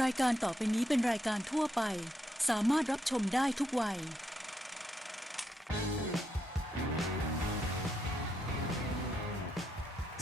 รายการต่อไปนี้เป็นรายการทั่วไป สามารถรับชมได้ทุกวัย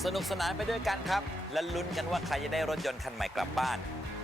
สนุกสนานไปด้วยกันครับ และลุ้นกันว่าใครจะได้รถยนต์คันใหม่กลับบ้าน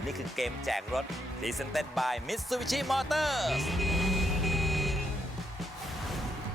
นี่คือเกมแจกรถ Presented by Mitsubishi Motors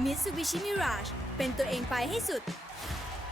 Mitsubishi Mirage เป็นตัวเองไปให้สุด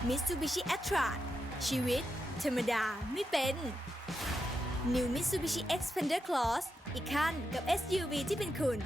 Mitsubishi a t r a ชีวิต ธรรมดาไม่เป็น New Mitsubishi Xpander Cross อีกขั้นกับ SUV ที่เป็นคุณ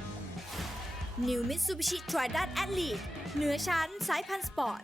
New Mitsubishi Triton Athlete เหนือชั้นสายพันธุ์สปอร์ต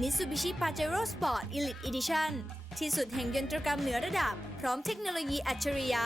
Mitsubishi Pajero Sport Elite Edition ที่สุดแห่งยนตรกรรมเหนือระดับ พร้อมเทคโนโลยีอัจฉริยะ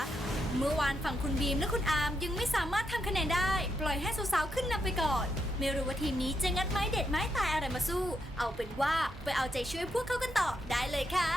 เมื่อวานฝั่งคุณบีมและคุณอาร์มยังไม่สามารถทำคะแนนได้ ปล่อยให้สาวๆขึ้นนำไปก่อน ไม่รู้ว่าทีมนี้จะงัดไม้เด็ดไม้ตายอะไรมาสู้ เอาเป็นว่าไปเอาใจช่วยพวกเขากันต่อได้เลยค่ะ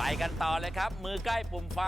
ไปกันต่อเลยครับ มือใกล้ปุ่มไฟ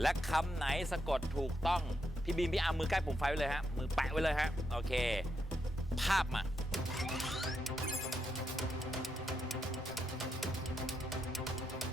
และคำไหนสะกดถูกต้อง พี่บีมพี่อาร์มมือใกล้ปุ่มไฟไว้เลยฮะ มือแปะไว้เลยฮะ โอเค ภาพมา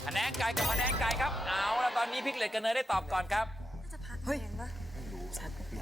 คะแนนไก่กับคะแนนไก่ครับ เอาแล้วตอนนี้พิกเลตกับเนยได้ตอบก่อนครับจะพันแนงปะ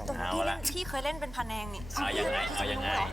ตรงเอาที่ละเล่นที่เคยเล่นเป็นพันแนงนี่เอายังไงเอายังไงหร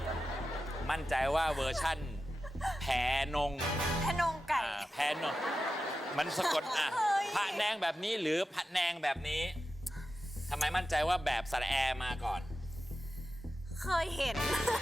มั่นใจว่าเวอร์ชั่น แพนงแพนงไก่ อ่าแพนง มันสะกดอะเฮ้ยพระแนงแบบนี้หรือพระแนงแบบนี้ทำไมมั่นใจว่าแบบสระแอมาก่อนเคยเห็น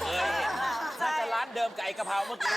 เอ้ยเห็นน่าใช่จะร้านเดิมไก่กะเพราเมื่อกี้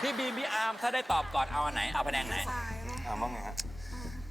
พี่บีมพี่อาร์มถ้าได้ตอบก่อนเอาอันไหนเอาพะแนงไหนถามว่าไงฮะ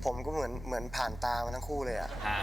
ผมก็เหมือนเหมือนผ่านตามาทั้งคู่เลยอะอ่า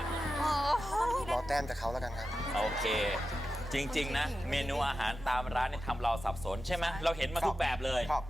รอแต้มจากเขาแล้วกันครับ โอเค จริง ๆ นะ เมนูอาหารตามร้านนี่ทำเราสับสนใช่ไหมเราเห็นมาทุกแบบเลยครับ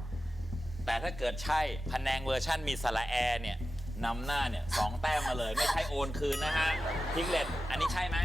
แต่ถ้าเกิดใช่พะแนงเวอร์ชั่นมีสระแอเนี่ยนำหน้าเนี่ยสองแต้มมาเลย ไม่ใช่โอนคืนนะฮะพิกเลตอันนี้ใช่ไหม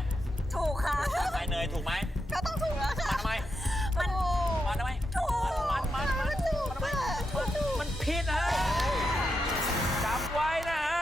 ถูกค่ะไฟเนยถูกไหมก็ต้องถูกแล้วค่ะ มาทำไมมันมาทำไมถูกมันมันมันถูกมันทำไมค่ะถูกมันผิดนะฮะจำไว้นะฮะ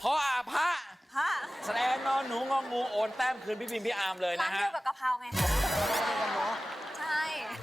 เพราะอาพระพระแสดงนอนหนูงองูโอนแต้มคืนพี่บิมพี่อาร์มเลยร้านนะฮะเดียวกับกะเพราไงคะใช่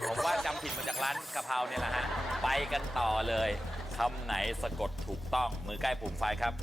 ผมว่าจำผิดมาจากร้านกะเพราเนี่ยแหละฮะ ไปกันต่อเลยคำไหนสะกดถูกต้องมือใกล้ปุ่มไฟครับ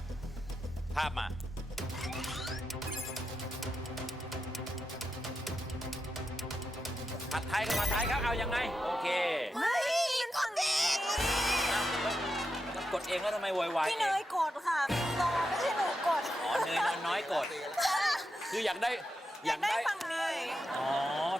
ภาพมาผัดไทยกับผัดไทยครับเอายังไง โอเคเฮ้ยกดเองอ้าวแล้วกดเองแล้วทำไมโวยวายพี่เอเนงยกดค่ะรอไม่ใช่หนูกดอ๋อเนยนอนน้อยกด คืออยากได้อยากได้ฝั่งนี้อ๋อ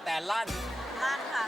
แต่ลั่น ลั่นค่ะ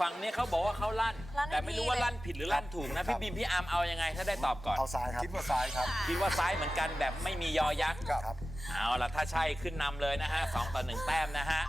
ฝั่งนี้เขาบอกว่าเขาลั่น ลั่นแต่ไม่รู้ว่าลั่นผิดหรือลั่นถูกนะ พี่บีมพี่อาร์มเอายังไง ถ้าได้ตอบก่อน เอาซ้ายครับ คิดว่าซ้ายครับ คิดว่าซ้ายเหมือนกันแบบไม่มียอยักษ์ครับ เอาล่ะถ้าใช่ขึ้นนำเลยนะฮะสองต่อหนึ่งแต้มนะฮะ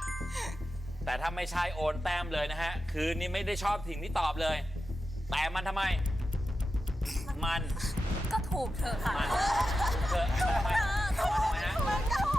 แต่ถ้าไม่ใช่โอนแต้มเลยนะฮะ คือนี่ไม่ได้ชอบสิ่งที่ตอบเลย แต่มันทำไม มัน ก็ถูกเถอะค่ะมันเธอทำไมถูกทำไมฮะมันก็ถูก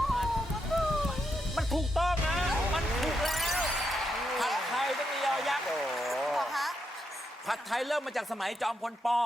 ผัดไทยเริ่มมาจากสมัยจอมพลปอ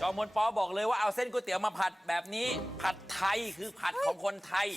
จอมพลปอบอกเลยว่าเอาเส้นก๋วยเตี๋ยวมาผัดแบบนี้ ผัดไทยคือผัดของคนไทย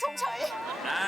ถูกเฉย อ่า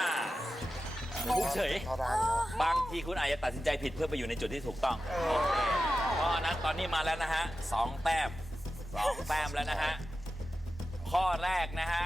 ถูกเฉยเข้าร้านครับบางทีคุณอาจจะตัดสินใจผิดเพื่อไปอยู่ในจุดที่ถูกต้องโอเคเพราะฉะนั้นตอนนี้มาแล้วนะฮะสองแต้มสองแต้มแล้วนะฮะ ข้อแรกนะฮะ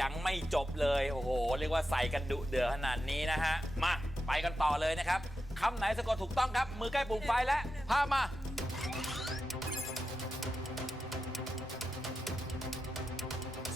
ยังไม่จบเลย โอ้โห เรียกว่าใส่กันดุเดือดขนาดนี้นะฮะ มา ไปกันต่อเลยนะครับ คำไหนสะกดถูกต้องครับ มือใกล้ปุ่มไฟและภาพมา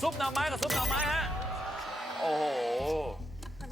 ซุปหน่อไม้กับซุปหน่อไม้ฮะ โอ้โห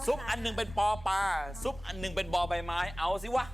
ซุปอันหนึ่งเป็นปอปลาซุปอันหนึ่งเป็นบอใบไม้ เอาสิวะ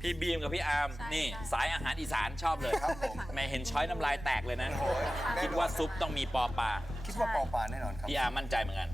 พี่บีมกับพี่อาร์มใช่นี่ใช่สายอาหารอีสานชอบเลยครับผม แม่เห็นช้อยน้ำลายแตกเลยนะ โอ้ย คิดว่าซุปต้องมีปอปลาคิดว่าปอปลาแน่นอนครับ พี่อาร์มมั่นใจเหมือนกัน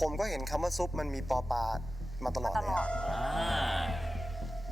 ผมก็เห็นคำว่าซุปมันมีปอปลามาตลอดตเลยลอครัดบอ่า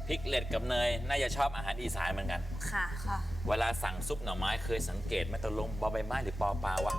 พริกเล็ดกับเนยน่าจะชอบอาหารอีสานเหมือนกัน ค่ะค่ะเวลาสั่งซุปหน่อไม้เคยสังเกตไหมตกลงบอใบไม้หรือปอปลาวะ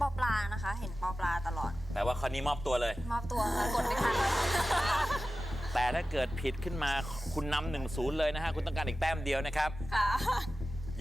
ปอปลานะคะ เห็นปอปลาตลอด แปลว่าข้อนี้มอบตัวเลย มอบตัวค่ะกดไม่ทันแต่ถ้าเกิดผิดขึ้นมาคุณนำหนึ่งศูนย์เลยนะฮะ คุณต้องการอีกแต้มเดียวนะครับ ค่ะ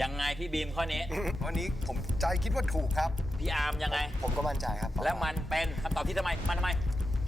ยังไงพี่บีมข้อนี้ วันนี้ผมใจคิดว่าถูกครับ พี่อาร์มยังไง ผมก็มั่นใจครับและมันเป็นคำตอบที่ทำไม มันทำไม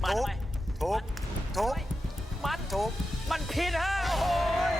มันถูทำกไมถูกถูก มันถูกมันผิดฮะ โอ้โหย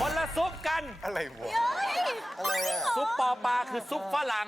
คนละซุปกัน อะไรวะอะไรอะซุปปอปลาคือซุปฝรั่ง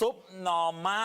ซุปหน่อไม้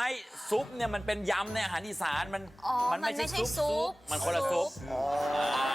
ซุปเนี่ยมันเป็นยำในอาหารอีสานมันอ๋อมันไม่ใช่ซุปมันคนละซุซุปปา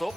ซุป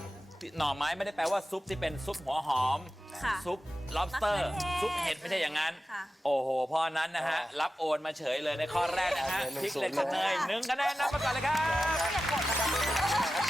หน่อไม้ไม่ได้แปลว่าซุปที่เป็นซุปหัวหอม ค่ะ ซุป lobster มะเขือเทศซุปเห็ดไม่ใช่อย่างนั้น ค่ะ โอ้โหเพราะนั้นนะฮะ รับโอนมาเฉยเลยในข้อแรกนะฮะหนึ่งพริกศูนย์เหล็กกับเนยหนึ่งคะแนนนำมาก่อนเลยครับ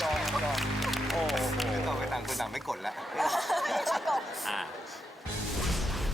ยอมยอมโอ้โห ต่อไปต่างคนต่างไม่กดแล้ว อะ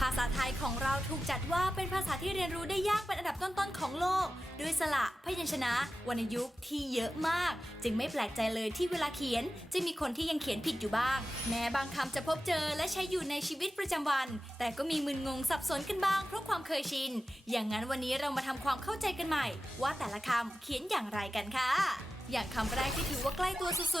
ภาษาไทยของเราถูกจัดว่าเป็นภาษาที่เรียนรู้ได้ยากเป็นอันดับต้นๆของโลก ด้วยสระพยัญชนะ วรรณยุกต์ที่เยอะมาก จึงไม่แปลกใจเลยที่เวลาเขียน จะมีคนที่ยังเขียนผิดอยู่บ้าง แม้บางคำจะพบเจอและใช้อยู่ในชีวิตประจำวัน แต่ก็มีมึนงงสับสนกันบ้างเพราะความเคยชิน อย่างนั้นวันนี้เรามาทำความเข้าใจกันใหม่ ว่าแต่ละคำเขียนอย่างไรกันค่ะ อย่างคำแรกที่ถือว่าใกล้ตัวสุ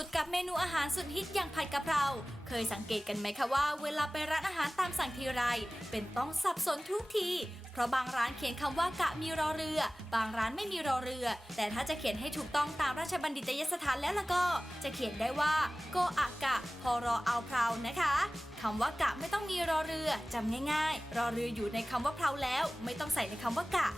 ดๆ กับเมนูอาหารสุดฮิตอย่างผัดกะเพรา เคยสังเกตกันไหมคะว่าเวลาไปร้านอาหารตามสั่งทีไร เป็นต้องสับสนทุกที เพราะบางร้านเขียนคำว่ากะมีรอเรือ บางร้านไม่มีรอเรือ แต่ถ้าจะเขียนให้ถูกต้องตามราชบัณฑิตยสถานแล้วล่ะก็ จะเขียนได้ว่าโกอะกะ พอรอเอาเพรานะคะคำว่ากะไม่ต้องมีรอเรือจำง่ายๆ รอเรืออยู่ในคำว่าเพราแล้ว ไม่ต้องใส่ในคำว่ากะ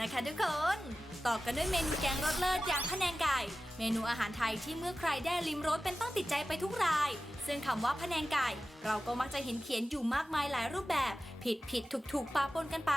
นะคะทุกคน ต่อกันด้วยเมนูแกงรสเลิศอย่างพะแนงไก่ เมนูอาหารไทยที่เมื่อใครได้ลิมรสเป็นต้องติดใจไปทุกราย ซึ่งคำว่าพะแนงไก่ เราก็มักจะเห็นเขียนอยู่มากมายหลายรูปแบบ ผิดผิดถูกถูกปาปนกันไป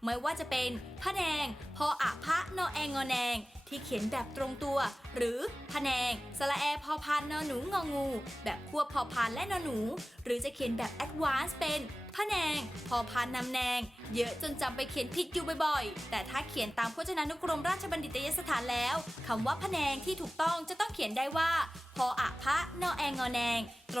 ไม่ว่าจะเป็นพะแนง พออะพะนอแองงอแนง ที่เขียนแบบตรงตัว หรือพะแนงสระแอพอพานนอหนูงองู แบบควบพอพานและนอหนู หรือจะเขียนแบบแอดวานซ์เป็นพะแนง พอพานนำแนง เยอะจนจำไปเขียนผิดอยู่บ่อยๆ แต่ถ้าเขียนตามพจนานุกรมราชบัณฑิตยสถานแล้วคำว่าพแนงที่ถูกต้องจะต้องเขียนได้ว่า พออะพะนอแองงอแนง ตร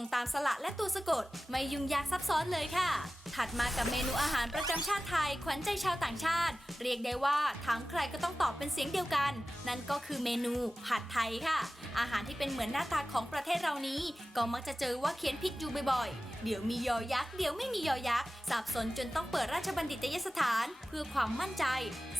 งตามสระและตัวสะกด ไม่ยุ่งยากซับซ้อนเลยค่ะ ถัดมากับเมนูอาหารประจำชาติไทย ขวัญใจชาวต่างชาติ เรียกได้ว่าถามใครก็ต้องตอบเป็นเสียงเดียวกัน นั่นก็คือเมนูผัดไทยค่ะ อาหารที่เป็นเหมือนหน้าตาของประเทศเรานี้ ก็มักจะเจอว่าเขียนผิดอยู่บ่อยๆ เดี๋ยวมียอยักษ์เดี๋ยวไม่มียอยักษ์สับสนจนต้องเปิดราชบัณฑิตยสถานเพื่อความมั่นใจ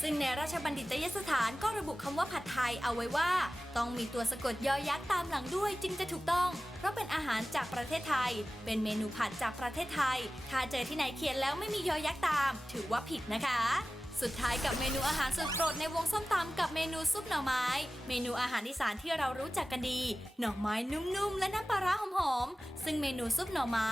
ซึ่งในราชบัณฑิตยสถานก็ระบุคำว่าผัดไทยเอาไว้ว่า ต้องมีตัวสะกดยอยักษ์ตามหลังด้วยจึงจะถูกต้อง เพราะเป็นอาหารจากประเทศไทย เป็นเมนูผัดจากประเทศไทย ถ้าเจอที่ไหนเขียนแล้วไม่มียอยักษ์ตาม ถือว่าผิดนะคะ สุดท้ายกับเมนูอาหารสุดโปรดในวงส้มตำกับเมนูซุปหน่อไม้ เมนูอาหารอีสานที่เรารู้จักกันดี หน่อไม้นุ่มๆ และน้ำปลาร้าหอมๆ ซึ่งเมนูซุปหน่อไม้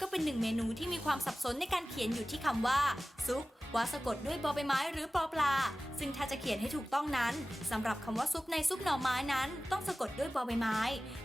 ก็เป็นหนึ่งเมนูที่มีความสับสนในการเขียนอยู่ที่คำว่าซุป ว่าสะกดด้วยบอใบไม้หรือปอปลา ซึ่งถ้าจะเขียนให้ถูกต้องนั้นสำหรับคำว่าซุปในซุปหน่อไม้นั้น ต้องสะกดด้วยบอใบไม้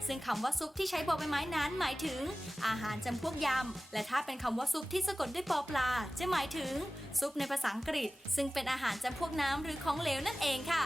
ซึ่งคำว่าซุปที่ใช้บอใบไม้นั้นหมายถึง อาหารจำพวกยำ และถ้าเป็นคำว่าซุปที่สะกดด้วยปอปลา จะหมายถึง ซุปในภาษาอังกฤษ ซึ่งเป็นอาหารจำพวกน้ำหรือของเหลวนั่นเองค่ะ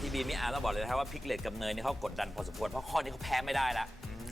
พี่บีมนี่อ่านแล้วบอกเลยนะครับว่าพิกเล็กกับเนยนี่เขากดดันพอสมควรเพราะข้อนี้เขาแพ้ไม่ได้ละ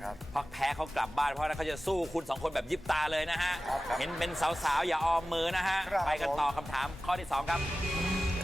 ครับเพราะแพ้เขากลับบ้านเพราะฉะนั้นเขาจะสู้คุณสองคนแบบยิบตาเลยนะฮะครับเห็นเป็นสาวๆ อย่าออมมือนะฮะ ครับ ไปกันต่อคำถามข้อที่ 2 ครับ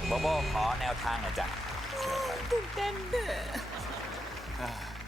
โบโบขอแนวทางหน่อยจ้ะ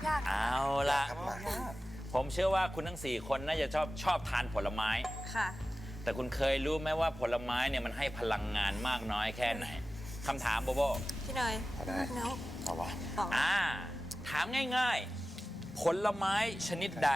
ยากเอาละ ครับมาผมเชื่อว่าคุณทั้ง 4 คนน่าจะชอบชอบทานผลไม้ ค่ะ แต่คุณเคยรู้ไหมว่าผลไม้เนี่ยมันให้พลังงานมากน้อยแค่ไหนคำถามโบโบพี่เนยเอาได้เนาะเอาวะตอบอ่าถามง่าย ๆ ผลไม้ชนิดใด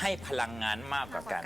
ให้พลังงานมากกว่ากัน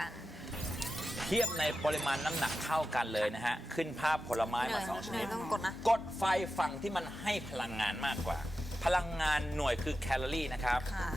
เทียบในปริมาณน้ำหนักเท่ากันเลยนะฮะ ขึ้นภาพผลไม้พี่เนมายสองชเนนิยดต้องกดนะ กดไฟฝั่งที่มันให้พลังงานมากกว่า พลังงานหน่วยคือแคลอรี่นะครับ ค่ะ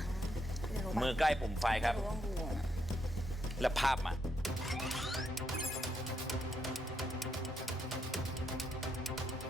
ไม่รู้มือใกล้ปุ่มไฟครับรู้ว่างูอะและภาพมา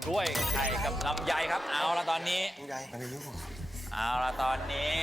กล้วยไข่กับลำไยครับ เอาละตอนนี้คุณยายไม่รู้เอาละตอนนี้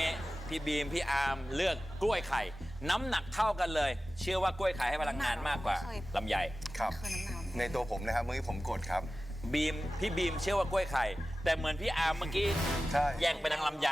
พี่บีม พี่อาร์มเลือกกล้วยไข่ น้ำหนักเท่ากันเลย เชื่อว่ากล้วยไข่ให้พลังงานมากกว่าลำไย ครับเคยน้ำหนาวในตัวผมนะครับเมื่อกี้ผมกดครับ บีม พี่บีมเชื่อว่ากล้วยไข่ แต่เหมือนพี่อาร์มเมื่อกี้ใช่ แย่งไปทางลำไย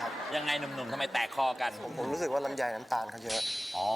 ครับยังไงหนุ่มๆทำไมแตกคอกันผมผมรู้สึกว่าลำไยน้ำตาลเขาเยอะ อ๋อ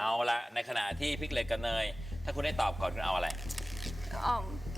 เอาละในขณะที่พริกเหล็กกับเนย ถ้าคุณได้ตอบก่อนคุณเอาอะไรอ๋อ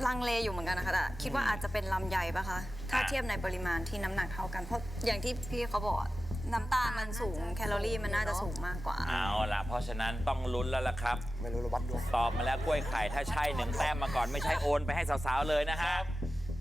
ลังเลอยู่เหมือนกันนะคะแต่คิดว่าอาจจะเป็นลำไยปะคะ ถ้าอะเทียบในปริมาณที่น้ำหนักเท่ากัน เพราะอย่างที่พี่เขาบอกอะน้ำตาลมันสูงแคลอรี่มันน่าจะสูงมากกว่า เอาละเพราะฉะนั้นต้องลุ้นแล้วล่ะครับ ไม่รู้ระวัดดวงตอบมาแล้วกล้วยไข่ถ้าใช่หนึ่งแต้มมาก่อนไม่ใช่โอนไปให้สาวๆเลยนะฮะ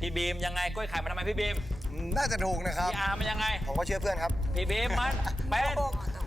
พี่บีมยังไงกล้วยไข่มาทำไมพี่บีมน่าจะถูกนะครับ พี่อาร์มมันยังไง ผมก็เชื่อเพื่อนครับ พี่บีมมันเป็น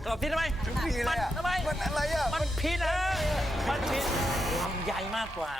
ตอบที่ทำไมทุกทีเลยอะมันทำไมมันอะไรอะมันผิดนะมันผิดลำไยไยมากกว่า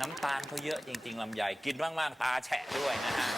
น้ำตาลเขาเยอะจริง ๆลำไยกินมากๆตาแฉะด้วยนะฮะ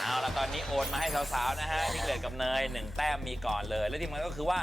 เอาละตอนนี้โอนมาให้สาวๆนะฮะพิกเลตกับเนยหนึ่งแต้มมีก่อนเลย และที่มันก็คือว่า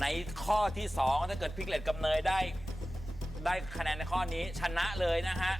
ในข้อที่สองถ้าเกิดพิกเลตกับเนยได้ ได้คะแนนในข้อนี้ชนะเลยนะฮะ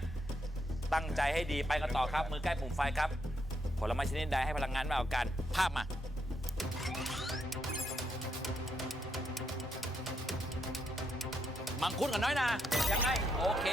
ตั้งใจให้ดีไปกันต่อครับมือใกล้ปุ่มไฟครับผลไม้ชนิดใดให้พลังงานมากกว่ากันภาพมามังคุดกับน้อยนายังไงโอเค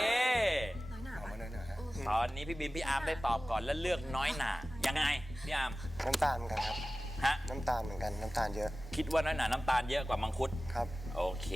ตอนนี้พี่บีมพี่อาร์มได้ตอบก่อนแล้วเลือกน้อยหนายังไงพี่อาร์มน้ำตาลเหมือนกันครับ ฮะน้ำตาลเหมือนกันน้ำตาลเยอะคิดว่าน้อยหนาน้ำตาลเยอะกว่ามังคุดครับ โอเค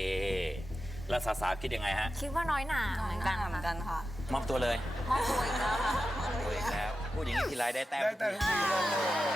แล้วสาวๆคิดยังไงฮะคิดว่าน้อยหนาเหมือนกันเหมือนกันค่ะมอบตัวเลยมอบตัวอีกแล้วค่ะตัวอีกแล้วพูดอย่างนี้ทีไรได้แต้มได้แต่ทุกทีเลย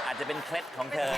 อาจจะเป็นเคล็ดของเธอ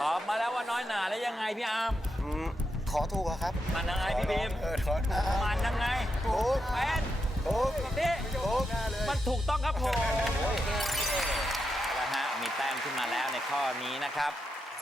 ตอบมาแล้วว่าน้อยหนาแล้วยังไงพี่อาร์มอืมขอถูกอะครับมันยังไงพี่บีมเออทอดมันยังไงถูกเป็นถูกนี่ ถูกมันถูกต้องครับผมโอเคเอาละฮะมีแต้มขึ้นมาแล้วในข้อนี้นะครับ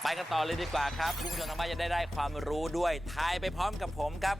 ไปกันต่อเลยดีกว่าครับคุณผู้ชมทางบ้านจะได้ได้ความรู้ด้วยทายไปพร้อมกับผมครับ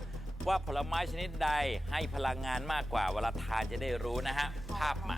ว่าผลไม้ชนิดใดให้พลังงานมากกว่าเวลาทานจะได้รู้นะฮะภาพมา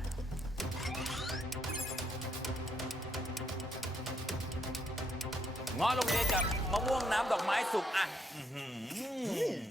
เงาะโรงเรียนกับมะม่วงน้ำดอกไม้สุกอะ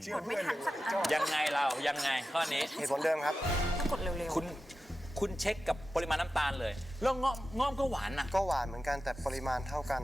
อื้อหือเชื่อเพื่อนเลยยังไงเรายังไงข้อนี้ เหตุผลเดิมครับ ต้องกดเร็วคุณคุณเช็คกับปริมาณน้ำตาลเลย แล้วเงาะเงาะก็หวานนะก็หวานเหมือนกันแต่ปริมาณเท่ากัน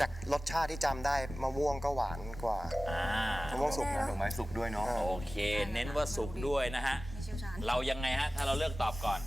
จากรสชาติที่จำได้มะม่วงก็หวานกว่าอ่ามะม่วงสุกนะ ดอกไม้สุกด้วยเนาะโอเค เน้นว่าสุกด้วยนะฮะ ๆไม่เชี่ยวชาญเรายังไงฮะ ถ้าเราเลือกตอบก่อน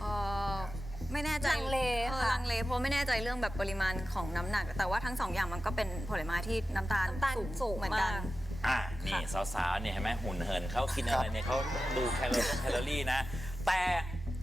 เอ่อไม่แน่ใจลังเลออค่ะ ลังเลเพราะไม่แน่ใจเรื่องแบบปริมาณของน้ำหนัก แต่ว่าทั้งสองอย่างมันก็เป็นผลไม้ที่น้ำตาลน้ำตาลสูงเหมือนกัน มาก อ่านี่สาวๆเนี่ยเห็นไหมหุ่นเหินเขากินอะไรเนี่ยเขาดูแคลอรี่แคลอรี่นะ แต่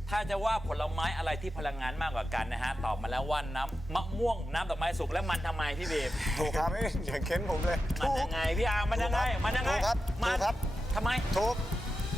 ถ้าจะว่าผลไม้อะไรที่พลังงานมากกว่ากันนะฮะตอบมาแล้วว่าน้ำมะม่วงน้ำดอกไม้สุกแล้วมันทำไมพี่เบมถูกครับไม่อย่าเค้นผมเลยมันยังไงพี่อาร์มมันยังไงมันยังไงถูกครับมันถูกครับ ทำไมถูก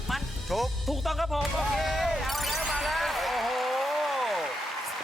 มัน ถูก ถูกต้องครับผมโอเคเอาแล้วมาแล้วโอ้โห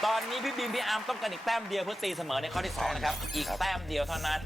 ตอนนี้พี่บีมพี่อาร์มต้องการอีกแต้มเดียวเพื่อตีเสมอในข้อที่2นะครับอีกแต้มเดียวเท่านั้น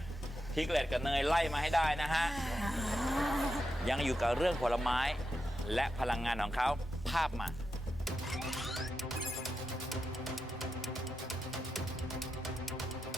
พิกเลตกับเนยไล่มาให้ได้นะฮะ ยังอยู่กับเรื่องผลไม้และพลังงานของเขาภาพมา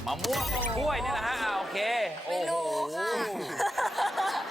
มะม่วงกับกล้วยนี่แหละฮะอ่าโอเค โอ้โห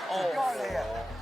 โอ้โห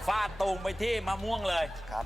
ฟาดตูงไปที่มะม่วงเลย ครับ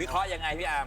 วิเคราะห์ยังไงพี่อาร์ม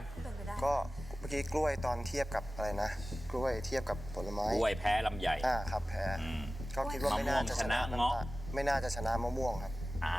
ก็เมื่อกี้กล้วยตอนเทียบกับอะไรนะ กล้วยเทียบกับผลไม้กล้วยแพ้ลำใหญ่อ่าครับแพ้ อืม ก็คิดว่าไม่น่าจะชนะมะม่วงชนะเงาะน้ำตาลไม่น่าจะชนะมะม่วงครับ อ่า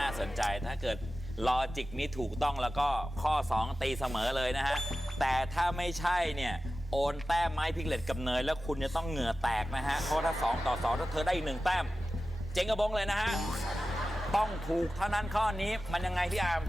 น่าสนใจ ถ้าเกิดลอจิกนี้ถูกต้องแล้วก็ข้อ 2 ตีเสมอเลยนะฮะ แต่ถ้าไม่ใช่เนี่ย โอนแต้มไม้พิกเลตกับเนย แล้วคุณจะต้องเหงื่อแตกนะฮะ เพราะถ้า 2 ต่อ 2 ถ้าเธอได้อีกหนึ่งแต้ม เจ๊งกระบงเลยนะฮะ ต้องถูกเท่านั้นข้อนี้มันยังไงพี่อาร์ม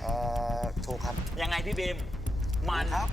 เอ่อ ถูกครับยังไงพี่บีมมันครับ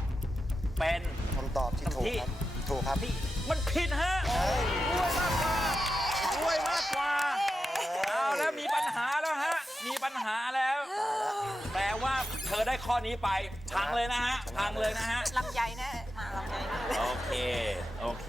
เป็นคำตอบที่ถูกครับ ถูกครับพี่ มันผิดฮะรวยมากกว่ารวยมากกว่า เอาแล้วมีปัญหาแล้วฮะ มีปัญหาแล้ว แปลว่าเธอได้ข้อนี้ไป พังเลยนะฮะ พังเลยนะฮะ ลำไยแน่มาลำไยแน่โอเค โอเค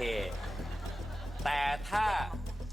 แต่ถ้า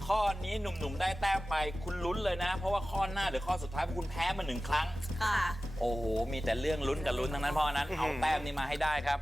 ข้อนี้หนุ่มๆได้แต้มไป คุณลุ้นเลยนะ เพราะว่าข้อหน้าหรือข้อสุดท้ายคุณแพ้มาหนึ่งครั้ง ค่ะโอ้โห มีแต่เรื่องลุ้นกับลุ้นทั้งนั้นเพราะฉะนั้น เอาแต้มนี้มาให้ได้ครับ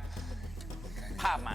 ภาพมา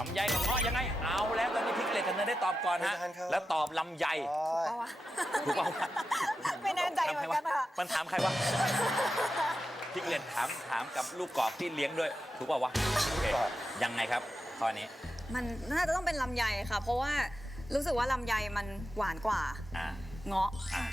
ลำไยกับเงาะยังไง เอาแล้วตอนนี้พิกเลตกันเนยได้ตอบก่อนฮะ ไม่ทันครับ แล้วตอบลำไยโอ้ยถูกเปล่าไม่แน่ใจเหมือนกันค่ะ มันถามใครวะพิกเลตถามถามกับลูกกรอกที่เลี้ยงด้วย ถูกเปล่าวะโอเคยังไงครับข้อนี้ มันน่าจะต้องเป็นลำไยค่ะ เพราะว่ารู้สึกว่าลำไยมันหวานกว่า อ่า เงาะ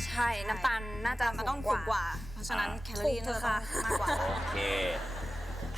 ใช่ น้ำตาลน่าจะมันต้องสูงกว่า เพราะฉะนั้นอ่าแคลอรี่ถูน่ากจะเถอะต้องค่ะ มากกว่า โอเค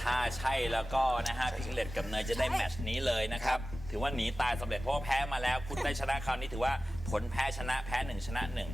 ถ้าใช่แล้วก็นะฮะพิกเลตกับเนยจะได้แมตช์นี้เลยนะครับ ถือว่าหนีตายสำเร็จเพราะว่าแพ้มาแล้ว คุณได้ชนะคราวนี้ถือว่าผลแพ้ชนะแพ้หนึ่งชนะหนึ่ง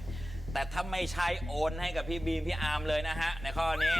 แต่ถ้าไม่ใช่โอนให้กับพี่บีมพี่อาร์มเลยนะฮะในข้อนี้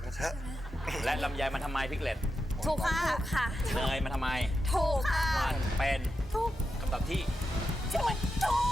ไม่เถอะและลำไยมันทำไมพิกเลตถูกค่ะถูกค่ะเนยมันทำไม ถูกค่ะมันเป็นถูกคำตอบที่ถูกถูก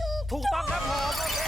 ถูกถูกต้องครับผมโอเค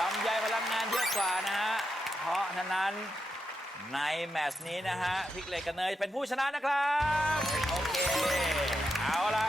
ลำไยพลังงานเยอะกว่านะฮะ เพราะฉะนั้น ในแมตช์นี้นะฮะพิกเลตกับเนยเป็นผู้ชนะนะครับ โอเค เอาละ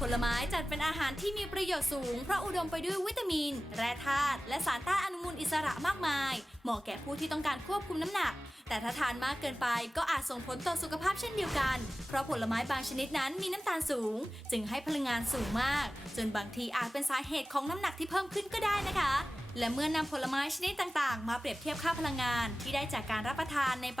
ผลไม้จัดเป็นอาหารที่มีประโยชน์สูง เพราะอุดมไปด้วยวิตามิน แร่ธาตุและสารต้านอนุมูลอิสระมากมาย เหมาะแก่ผู้ที่ต้องการควบคุมน้ำหนัก แต่ถ้าทานมากเกินไปก็อาจส่งผลต่อสุขภาพเช่นเดียวกัน เพราะผลไม้บางชนิดนั้นมีน้ำตาลสูง จึงให้พลังงานสูงมาก จนบางทีอาจเป็นสาเหตุของน้ำหนักที่เพิ่มขึ้นก็ได้นะคะ และเมื่อนำผลไม้ชนิดต่างๆ มาเปรียบเทียบค่าพลังงานที่ได้จากการรับประทานในป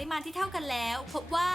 ริมาณที่เท่ากันแล้ว พบว่า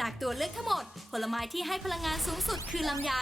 จากตัวเลือกทั้งหมด ผลไม้ที่ให้พลังงานสูงสุดคือลำไย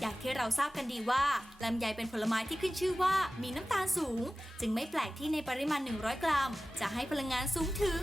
อย่างที่เราทราบกันดีว่าลำไยเป็นผลไม้ที่ขึ้นชื่อว่ามีน้ำตาลสูง จึงไม่แปลกที่ในปริมาณ 100 กรัม จะให้พลังงานสูงถึง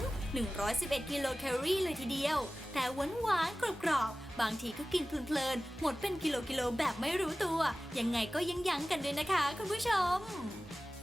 111 กิโลแคลอรี่เลยทีเดียว แต่หวานหวานกรอบๆบางทีก็กินเพลินๆหมดเป็นกิโลกิโลแบบไม่รู้ตัว ยังไงก็ยังยั้งกันด้วยนะคะ คุณผู้ชม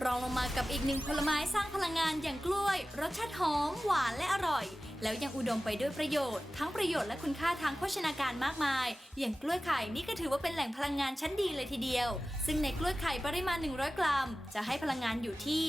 รองลงมากับอีกหนึ่งผลไม้สร้างพลังงานอย่างกล้วย รสชาติหอม หวานและอร่อย แล้วยังอุดมไปด้วยประโยชน์ ทั้งประโยชน์และคุณค่าทางโภชนาการมากมาย อย่างกล้วยไข่นี่ก็ถือว่าเป็นแหล่งพลังงานชั้นดีเลยทีเดียว ซึ่งในกล้วยไข่ปริมาณ 100 กรัม จะให้พลังงานอยู่ที่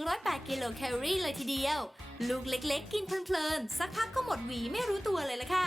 108 กิโลแคลอรี่เลยทีเดียว ลูกเล็ก ๆ กินเพลินๆสักพักก็หมดหวีไม่รู้ตัวเลยละค่ะ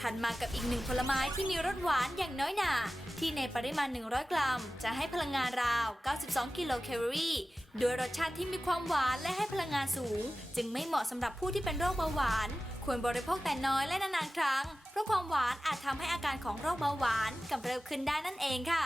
ถัดมากับอีกหนึ่งผลไม้ที่มีรสหวานอย่างน้อยหนา ที่ในปริมาณ 100 กรัม จะให้พลังงานราว 92 กิโลแคลอรี่โดยรสชาติที่มีความหวานและให้พลังงานสูง จึงไม่เหมาะสำหรับผู้ที่เป็นโรคเบาหวาน ควรบริโภคแต่น้อยและนานๆครั้ง เพราะความหวานอาจทำให้อาการของโรคเบาหวานกำเริบขึ้นได้นั่นเองค่ะ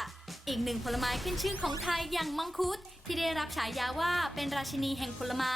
อีกหนึ่งผลไม้ขึ้นชื่อของไทยอย่างมังคุด ที่ได้รับฉายาว่าเป็นราชินีแห่งผลไม้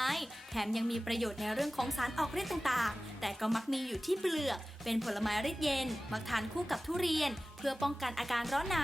แถมยังมีประโยชน์ในเรื่องของสารออกฤทธิ์ต่างๆ ก็มักมีอยู่ที่เปลือก เป็นผลไม้ฤทธิ์เย็น มักทานคู่กับทุเรียนเพื่อป้องกันอาการร้อนใน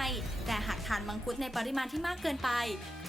แต่หากทานมังคุดในปริมาณที่มากเกินไป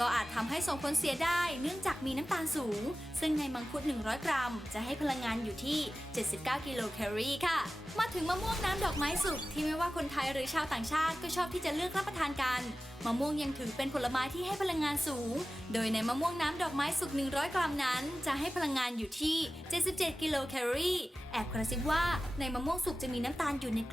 ก็อาจทำให้ส่งผลเสียได้ เนื่องจากมีน้ำตาลสูง ซึ่งในมังคุด 100 กรัม จะให้พลังงานอยู่ที่ 79 กิโลแคลอรี่ค่ะ มาถึงมะม่วงน้ำดอกไม้สุกที่ไม่ว่าคนไทยหรือชาวต่างชาติก็ชอบที่จะเลือกรับประทานกันมะม่วงยังถือเป็นผลไม้ที่ให้พลังงานสูง โดยในมะม่วงน้ำดอกไม้สุก 100 กรัมนั้น จะให้พลังงานอยู่ที่ 77 กิโลแคลอรี่ แอบกระซิบว่าในมะม่วงสุกจะมีน้ำตาลอยู่ในก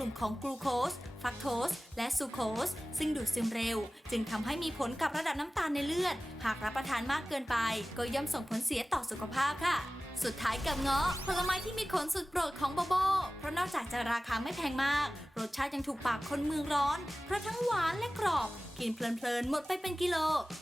ลุ่มของกลูโคส ฟักโตสและซูโคสซึ่งดูดซึมเร็ว จึงทำให้มีผลกับระดับน้ำตาลในเลือด หากรับประทานมากเกินไป ก็ย่อมส่งผลเสียต่อสุขภาพค่ะ สุดท้ายกับเงาะผลไม้ที่มีขนสุดโปรดของโบโบ เพราะนอกจากจะราคาไม่แพงมาก รสชาติยังถูกปากคนเมืองร้อน เพราะทั้งหวานและกรอบ กินเพลินๆหมดไปเป็นกิโล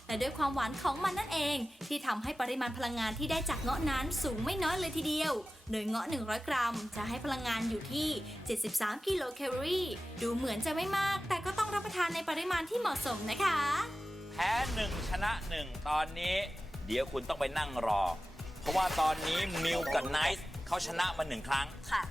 และด้วยความหวานของมันนั่นเอง ที่ทำให้ปริมาณพลังงานที่ได้จากเงาะนั้นสูงไม่น้อยเลยทีเดียว โดยเงาะ 100 กรัม จะให้พลังงานอยู่ที่ 73 กิโลแคลอรี่ ดูเหมือนจะไม่มาก แต่ก็ต้องรับประทานในปริมาณที่เหมาะสมนะคะ แพ้หนึ่งชนะหนึ่งตอนนี้ เดี๋ยวคุณต้องไปนั่งรอ เพราะว่าตอนนี้มิวกับไนท์เขาชนะมาหนึ่งครั้ง ค่ะ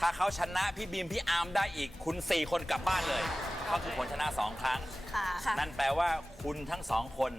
ถ้าเขาชนะพี่บีมพี่อาร์มได้อีกคุณ 4 คนกลับบ้านเลยเขาคือคนชนะ 2 ครั้งค่ะ นั่นแปลว่าคุณทั้งสองคน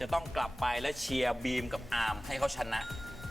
จะต้องกลับไปและเชียร์บีมกับอาร์มให้เขาชนะ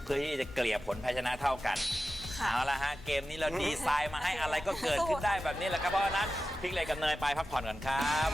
เพื่อที่จะเกลี่ยผลแพ้ชนะเท่ากันค่ะ เอาละฮะเกมนี้เราดีไซน์มาให้อะไรก็เกิดขึ้นได้แบบนี้แหละครับเพราะฉะนั้นพลิกเลยกับเนยไปพักผ่อนก่อนครับ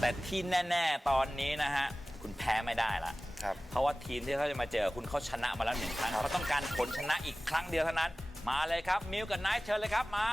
แต่ที่แน่ ๆ ตอนนี้นะฮะ คุณแพ้ไม่ได้ละครับ เพราะว่าทีมที่เขาจะมาเจอคุณเขาชนะมาแล้วหนึ่งครั้งเขาต้องการผลชนะอีกครั้งเดียวเท่านั้น มาเลยครับ มิวกับไนท์เชิญเลยครับมา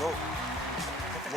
ลูก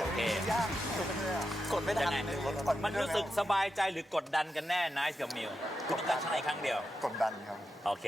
โอเคยากสุดเลยอะกดไม่ทัยังนไงเลยมันรู้สึกสบายใจหรือกดดันกันแน่ไนท์กับมิวคุณต้องการชนะอีกครั้งเดียว กดดันครับ โอเค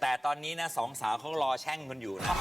แต่ตอนนี้นะสองสาวเขารอแช่งคุณอยู่นะ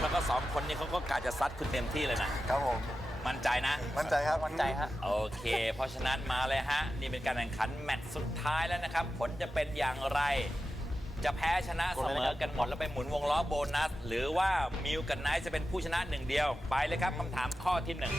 แล้วก็สองคนนี้เขาก็กะจะซัดคุณเต็มที่เลยนะครับผม มั่นใจนะ มั่นใจครับ มั่นใจครับโอเค เพราะฉะนั้นมาเลยฮะ นี่เป็นการแข่งขันแมตช์สุดท้ายแล้วนะครับ ผลจะเป็นอย่างไร จะแพ้ชนะเสมอกันหมดแล้วไปหมุนวงล้อโบนัส หรือว่ามิวกับไนท์จะเป็นผู้ชนะหนึ่งเดียว ไปเลยครับคำถามข้อที่หนึ่ง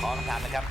ขอคำถามนะครับ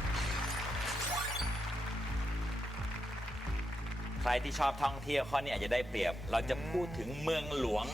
ใครที่ชอบท่องเที่ยวข้อนี้อาจจะได้เปรียบ เราจะพูดถึงเมืองหลวง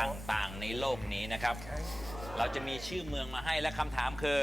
ต่างๆ ในโลกนี้นะครับ เราจะมีชื่อเมืองมาให้และคำถามคือ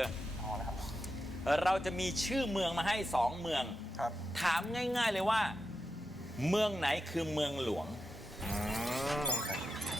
เราจะมีชื่อเมืองมาให้สองเมือง ครับถามง่ายๆเลยว่า เมืองไหนคือเมืองหลวง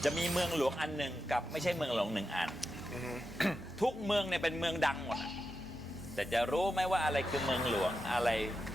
จะมีเมืองหลวงอันหนึ่งกับไม่ใช่เมืองหลวงหนึ่งอันทุกเมืองเนี่ยเป็นเมืองดังหมดอะแต่จะรู้ไหมว่าอะไรคือเมืองหลวงอะไร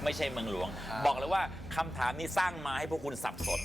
ไม่ใช่เมืองหลวง บอกเลยว่าคำถามนี้สร้างมาให้พวกคุณสับสน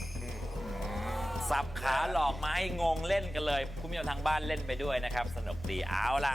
สับขาหลอกมาให้งงเล่นกันเลยคุณผู้ชมทางบ้านเล่นไปด้วยนะครับ สนุกดีเอาละ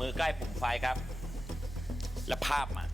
มือใกล้ปุ่มไฟครับ และภาพมาย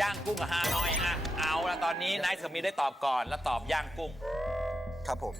ย่างกุ้งกับฮานอยอะเอาละตอนนี้นายสมีได้ตอบก่อน แล้วตอบย่างกุ้งครับผม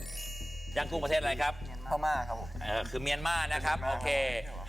ย่างกุ้งประเทศอะไรครับพม่าครับผมเออคือเมียนมานะครับเมียนมาโอเค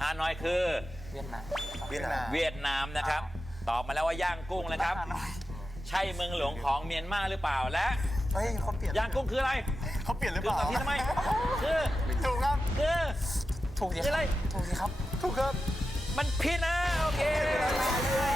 ฮานอยคือเวียดนามเวียดนามเวียดนามนะครับ ตอบมาแล้วว่าย่างกุ้งนะครับฮานอย ใช่เมืองหลวงของเมียนมาหรือเปล่าและเฮ้ยเขาเปลี่ยนย่างกุ้งคืออะไรเขาเปลี่ยนหรือคืเปอล่าตอบที่ทำไมคือถูกครับ คือถูกสิคืออะไรถูกสิครับถูกครับมันผิดนะโอเค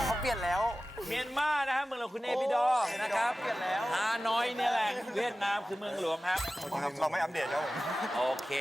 เขาเปลี่ยนแล้ว เมียนมานะฮะเมืองหลวงคุณเอปิดอร์นะครับเปลี่ยนแล้ว ฮานอยเนี่ยแหละเวียดนามคือเมืองหลวงครับ เราไม่อัปเดตครับผม โอเค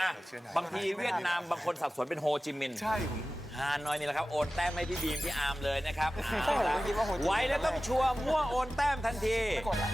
อะบางทีเวียดนามบางคนสับสนเป็นโฮจิมินห์ใช่ผม ฮานอยนี่แหละครับ โอนแต้มให้พี่บีมพี่อาร์มเลยนะครับใช่ผมก็คิดว่าโฮจิมินห์ไว้แล้วต้องชัวร์มั่วโอนแต้มทันทีไม่กดละ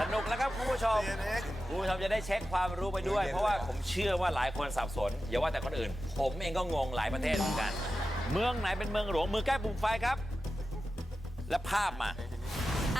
สนุกแล้วครับคุณผู้ชมคุณผู้ชมจะได้เช็คความรู้ไปด้วย เพราะว่าผมเชื่อว่าหลายคนสับสน อย่าว่าแต่คนอื่น ผมเองก็งงหลายประเทศเหมือนกัน เมืองไหนเป็นเมืองหลวงมือใกล้ปุ่มไฟครับ และภาพมา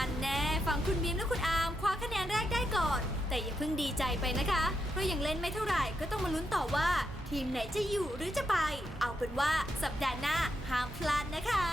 อันแน่ฝั่งคุณบีมและคุณอาร์มคว้าคะแนนแรกได้ก่อน แต่อย่าเพิ่งดีใจไปนะคะ เพราะยังเล่นไม่เท่าไหร่ก็ต้องมาลุ้นต่อว่า ทีมไหนจะอยู่หรือจะไป เอาเป็นว่าสัปดาห์หน้าห้ามพลาดนะคะ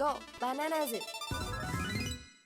Go, bananas.